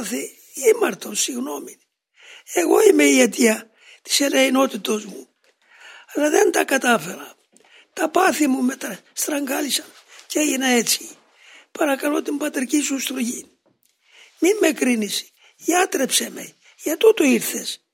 έπαθε ήμαρτον, συγγνώμη. Εγώ είμαι η αιτία της ελεηνότητος μου. Αλλά δεν τα κατάφερα. Τα πάθη μου με στραγγάλισαν και έγινα έτσι. Παρακαλώ την πατρική σου στρογή. Μην με κρίνεις, γιάτρεψε με, για τούτο ήρθες.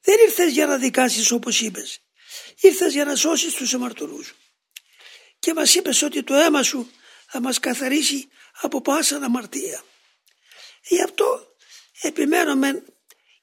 Δεν ήρθες για να δικάσεις όπως είπες. Ήρθες για να σώσεις τους αμαρτωλούς. Και μας είπες ότι το αίμα σου θα μας καθαρίσει από πάσα αμαρτία. Γι' αυτό επιμένουμε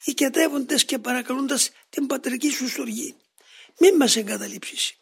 οικετεύοντες και παρακαλούντας την πατρική σου στοργή. Μην μας εγκαταλείψεις.